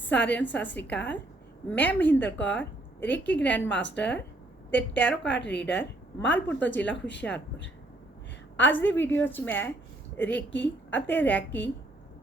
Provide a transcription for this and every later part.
ਸਾਰਿਆਂ ਨੂੰ ਸਤਿ ਸ੍ਰੀ ਅਕਾਲ। ਮੈਂ Mahinder Kaur reiki grand master ਤੇ ਟੈਰੋ ਕਾਰਡ ਰੀਡਰ ਮਾਲਪੁਰ ਤੋਂ ਜ਼ਿਲ੍ਹਾ ਹੁਸ਼ਿਆਰਪੁਰ। ਅੱਜ ਦੀ ਵੀਡੀਓ 'ਚ ਮੈਂ ਰੇਕੀ ਅਤੇ ਰੈਕੀ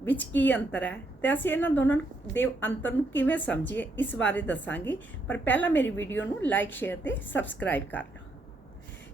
ਵਿੱਚ ਕੀ ਅੰਤਰ ਹੈ ਤੇ ਅਸੀਂ ਇਹਨਾਂ ਦੋਨਾਂ ਦੇ ਅੰਤਰ ਨੂੰ ਕਿਵੇਂ ਸਮਝੀਏ, ਇਸ ਬਾਰੇ ਦੱਸਾਂਗੇ। ਪਰ ਪਹਿਲਾਂ ਮੇਰੀ ਵੀਡੀਓ ਨੂੰ ਲਾਈਕ ਸ਼ੇਅਰ ਤੇ ਸਬਸਕ੍ਰਾਈਬ ਕਰ ਲਓ।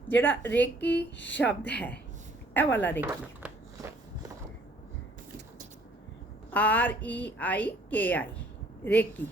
ਜਿਹੜਾ ਰੇਕੀ ਸ਼ਬਦ ਹੈ, ਇਹ ਵਾਲਾ reiki R E I K I reiki.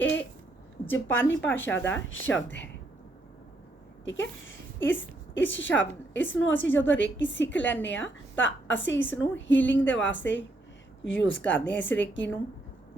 ਇਹ ਜਾਪਾਨੀ ਭਾਸ਼ਾ ਦਾ ਸ਼ਬਦ ਹੈ। ਠੀਕ ਹੈ? ਇਸ ਇਸ ਸ਼ਬਦ, ਇਸ ਨੂੰ ਅਸੀਂ ਜਦੋਂ ਰੇਕੀ ਸਿੱਖ ਲੈਂਦੇ ਆ ਤਾਂ ਅਸੀਂ ਇਸ ਨੂੰ ਹੀਲਿੰਗ ਦੇ ਵਾਸਤੇ ਯੂਜ਼ ਕਰਦੇ ਹਾਂ ਇਸ ਰੇਕੀ ਨੂੰ।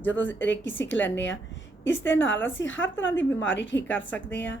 ਜਦੋਂ ਰੇਕੀ ਸਿੱਖ ਲੈਂਦੇ ਆ ਇਸ ਦੇ ਨਾਲ ਅਸੀਂ ਹਰ ਤਰ੍ਹਾਂ ਦੀ ਬਿਮਾਰੀ ਠੀਕ ਕਰ ਸਕਦੇ ਆ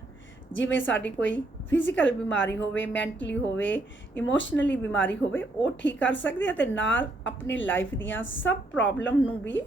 ਜਿਵੇਂ ਸਾਡੀ ਕੋਈ ਫਿਜ਼ੀਕਲ ਬਿਮਾਰੀ ਹੋਵੇ ਮੈਂਟਲੀ ਹੋਵੇ ਇਮੋਸ਼ਨਲੀ ਬਿਮਾਰੀ ਹੋਵੇ, ਉਹ ਠੀਕ ਕਰ ਸਕਦੇ ਆ ਤੇ ਨਾਲ ਆਪਣੀ ਲਾਈਫ ਦੀਆਂ ਸਭ ਪ੍ਰੋਬਲਮ ਨੂੰ ਵੀ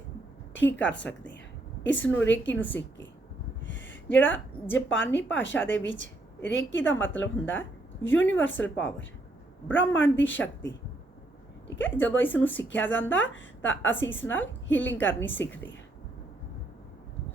ਠੀਕ ਕਰ ਸਕਦੇ ਹਾਂ। ਇਸ ਨੂੰ ਰੇਕੀ ਨੂੰ ਸਿੱਖ ਕੇ ਜਿਹੜਾ ਜਾਪਾਨੀ ਭਾਸ਼ਾ ਦੇ ਵਿੱਚ ਰੇਕੀ ਦਾ ਮਤਲਬ ਹੁੰਦਾ ਯੂਨੀਵਰਸਲ ਪਾਵਰ ਬ੍ਰਹਮੰਡ ਦੀ ਸ਼ਕਤੀ। ਠੀਕ ਹੈ? ਜਦੋਂ ਇਸ ਨੂੰ ਸਿੱਖਿਆ ਜਾਂਦਾ, ਤਾਂ ਅਸੀਂ ਇਸ ਨਾਲ ਹੀਲਿੰਗ ਕਰਨੀ ਸਿੱਖਦੇ ਹਾਂ।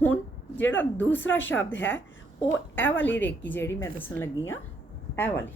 ਹੁਣ ਜਿਹੜਾ ਦੂਸਰਾ ਸ਼ਬਦ ਹੈ, ਉਹ ਇਹ ਵਾਲੀ ਰੇਕੀ ਜਿਹੜੀ ਮੈਂ ਦੱਸਣ ਲੱਗੀ ਆ ਇਹ ਵਾਲੀ।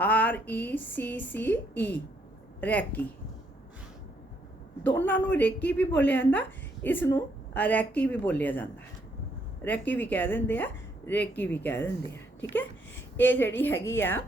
R E C C E reiki. ਦੋਨਾਂ ਨੂੰ ਰੇਕੀ ਵੀ ਬੋਲਿਆ ਜਾਂਦਾ, ਇਸ ਨੂੰ ਰੈਕੀ ਵੀ ਬੋਲਿਆ ਜਾਂਦਾ। ਰੈਕੀ ਵੀ ਕਹਿ ਦਿੰਦੇ ਆ, ਰੇਕੀ ਵੀ ਕਹਿ ਦਿੰਦੇ ਆ, ਠੀਕ ਹੈ? ਇਹ ਜਿਹੜੀ ਹੈਗੀ ਆ,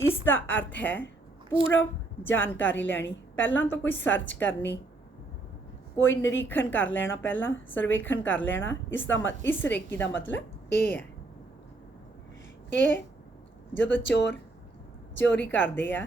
ਇਸ ਦਾ ਅਰਥ ਹੈ ਪੂਰਵ ਜਾਣਕਾਰੀ ਲੈਣੀ। ਪਹਿਲਾਂ ਤਾਂ ਕੋਈ ਸਰਚ ਕਰਨੀ, ਕੋਈ ਨਿਰੀਖਣ ਕਰ ਲੈਣਾ ਪਹਿਲਾਂ, ਸਰਵੇਖਣ ਕਰ ਲੈਣਾ, ਇਸ ਦਾ ਮਤ, ਇਸ ਰੇਕੀ ਦਾ ਮਤਲਬ ਇਹ ਹੈ। ਇਹ ਜਦੋਂ ਚੋਰ, ਚੋਰੀ ਕਰਦੇ ਆ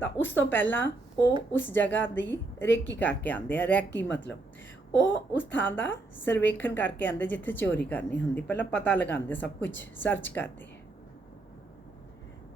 ਤਾਂ ਉਸ ਤੋਂ ਪਹਿਲਾਂ ਉਹ ਉਸ ਜਗ੍ਹਾ ਦੀ ਰੇਕੀ ਕਰਕੇ ਆਉਂਦੇ ਆ, ਰੈਕੀ ਮਤਲਬ। ਉਹ ਉਸ ਥਾਂ ਦਾ ਸਰਵੇਖਣ ਕਰਕੇ ਆਉਂਦੇ, ਜਿੱਥੇ ਚੋਰੀ ਕਰਨੀ ਹੁੰਦੀ। ਪਹਿਲਾਂ ਪਤਾ ਲਗਾਉਂਦੇ, ਸਭ ਕੁਝ ਸਰਚ ਕਰਦੇ।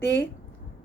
ਤੇ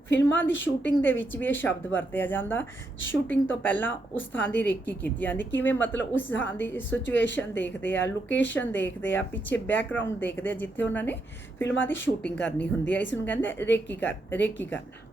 ਫਿਲਮਾਂ ਦੀ ਸ਼ੂਟਿੰਗ ਦੇ ਵਿੱਚ ਵੀ ਇਹ ਸ਼ਬਦ ਵਰਤਿਆ ਜਾਂਦਾ। ਸ਼ੂਟਿੰਗ ਤੋਂ ਪਹਿਲਾਂ ਉਸ ਥਾਂ ਦੀ ਰੇਕੀ ਕੀਤੀ ਜਾਂਦੀ। ਕਿਵੇਂ ਮਤਲਬ ਉਸ ਥਾਂ ਦੀ ਸਿਚੁਏਸ਼ਨ ਦੇਖਦੇ ਆ ਲੋਕੇਸ਼ਨ ਦੇਖਦੇ ਆ, ਪਿੱਛੇ ਬੈਕਗ੍ਰਾਉਂਡ ਦੇਖਦੇ ਆ, ਜਿੱਥੇ ਉਹਨਾਂ ਨੇ ਫਿਲਮਾਂ ਦੀ ਸ਼ੂਟਿੰਗ ਕਰਨੀ ਹੁੰਦੀ ਆ। ਇਸ ਨੂੰ ਕਹਿੰਦੇ ਰੇਕੀ ਕਰ, ਰੇਕੀ ਕਰਨਾ।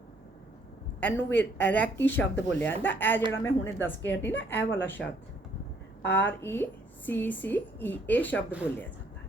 ਇਹਨੂੰ ਵੀ ਰੈਕੀ ਸ਼ਬਦ ਬੋਲਿਆ ਜਾਂਦਾ। ਇਹ ਜਿਹੜਾ ਮੈਂ ਹੁਣੇ ਦੱਸ ਕੇ ਹਟੀ ਨਾ, ਇਹ ਵਾਲਾ ਸ਼ਬਦ। ਆਰ ਈ ਸੀ ਸੀ ਈ, ਇਹ ਸ਼ਬਦ ਬੋਲਿਆ ਜਾਂਦਾ।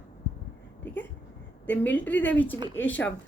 ਠੀਕ ਹੈ? ਤੇ ਮਿਲਟਰੀ ਦੇ ਵਿੱਚ ਵੀ ਇਹ ਸ਼ਬਦ,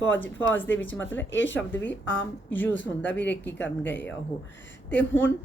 ਫੌਜ ਫੌਜ ਦੇ ਵਿੱਚ ਮਤਲਬ ਇਹ ਸ਼ਬਦ ਵੀ ਆਮ ਯੂਜ਼ ਹੁੰਦਾ ਵੀ ਰੈਕੀ ਕਰਨ ਗਏ ਆ ਉਹ। ਤੇ ਹੁਣ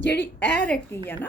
ਜਿਹੜੀ ਇਹ ਰੈਕੀ ਆ ਨਾ,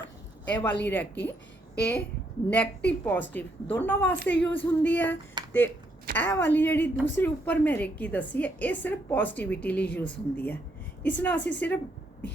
ਇਹ ਵਾਲੀ ਰੈਕੀ, ਇਹ 네ਗੇਟਿਵ ਪੋਜ਼ਿਟਿਵ ਦੋਨਾਂ ਵਾਸਤੇ ਯੂਜ਼ ਹੁੰਦੀ ਹੈ ਤੇ ਇਹ ਵਾਲੀ ਜਿਹੜੀ ਦੂਸਰੀ ਉੱਪਰ ਮੈਂ ਰੇਕੀ ਦੱਸੀ ਹੈ, ਇਹ ਸਿਰਫ ਪੋਜ਼ਿਟਿਵਿਟੀ ਲਈ ਯੂਜ਼ ਹੁੰਦੀ ਹੈ। ਇਸ ਨਾਲ ਅਸੀਂ ਸਿਰਫ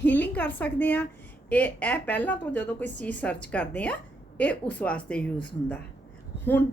ਹੀਲਿੰਗ ਕਰ ਸਕਦੇ ਆ ਇਹ ਇਹ ਪਹਿਲਾਂ ਤੋਂ ਜਦੋਂ ਕੋਈ ਚੀਜ਼ ਸਰਚ ਕਰਦੇ ਆ ਇਹ ਉਸ ਵਾਸਤੇ ਯੂਜ਼ ਹੁੰਦਾ। ਹੁਣ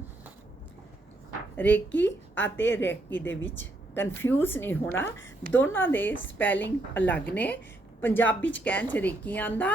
ਰੇਕੀ ਅਤੇ ਰੇਕੀ ਦੇ ਵਿੱਚ ਕਨਫਿਊਜ਼ ਨਹੀਂ ਹੋਣਾ। ਦੋਨਾਂ ਦੇ ਸਪੈਲਿੰਗ ਅਲੱਗ ਨੇ। ਪੰਜਾਬੀ ਚ ਕਹਿਣ ਚ ਰੇਕੀ ਆਂਦਾ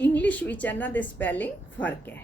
ਇੰਗਲਿਸ਼ ਵਿੱਚ ਇਹਨਾਂ ਦੇ ਸਪੈਲਿੰਗ ਫ਼ਰਕ ਹੈ।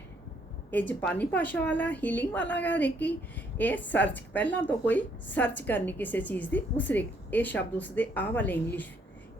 ਇਹ ਜਾਪਾਨੀ ਭਾਸ਼ਾ ਵਾਲਾ, ਹੀਲਿੰਗ ਵਾਲਾ ਹੈ ਰੇਕੀ। ਇਹ ਸਰਚ ਪਹਿਲਾਂ ਤੋਂ ਕੋਈ ਸਰਚ ਕਰਨੀ ਕਿਸੇ ਚੀਜ਼ ਦੀ, ਉਸ ਇਹ ਸ਼ਬਦ ਉਸ ਦੇ ਆਹ ਵਾਲੇ ਇੰਗਲਿਸ਼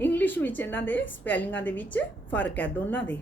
ਇੰਗਲਿਸ਼ ਵਿੱਚ ਇਹਨਾਂ ਦੇ ਸਪੈਲਿੰਗਾਂ ਦੇ ਵਿੱਚ ਫ਼ਰਕ ਹੈ ਦੋਨਾਂ ਦੇ।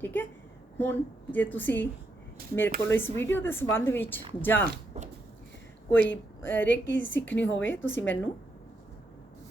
ਠੀਕ ਹੈ? ਹੁਣ ਜੇ ਤੁਸੀਂ ਮੇਰੇ ਕੋਲ ਇਸ ਵੀਡੀਓ ਦੇ ਸੰਬੰਧ ਵਿੱਚ ਜਾਂ ਕੋਈ ਰੇਕੀ ਸਿੱਖਣੀ ਹੋਵੇ, ਤੁਸੀਂ ਮੈਨੂੰ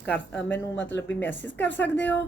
ਕਰ ਮੈਨੂੰ ਮਤਲਬ ਵੀ ਮੈਸੇਜ ਕਰ ਸਕਦੇ ਹੋ।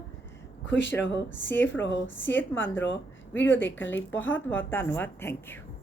ਖੁਸ਼ ਰਹੋ ਸੇਫ ਰਹੋ, ਸਿਹਤਮੰਦ ਰਹੋ। ਵੀਡੀਓ ਦੇਖਣ ਲਈ ਬਹੁਤ ਬਹੁਤ ਧੰਨਵਾਦ ਥੈਂਕ ਯੂ।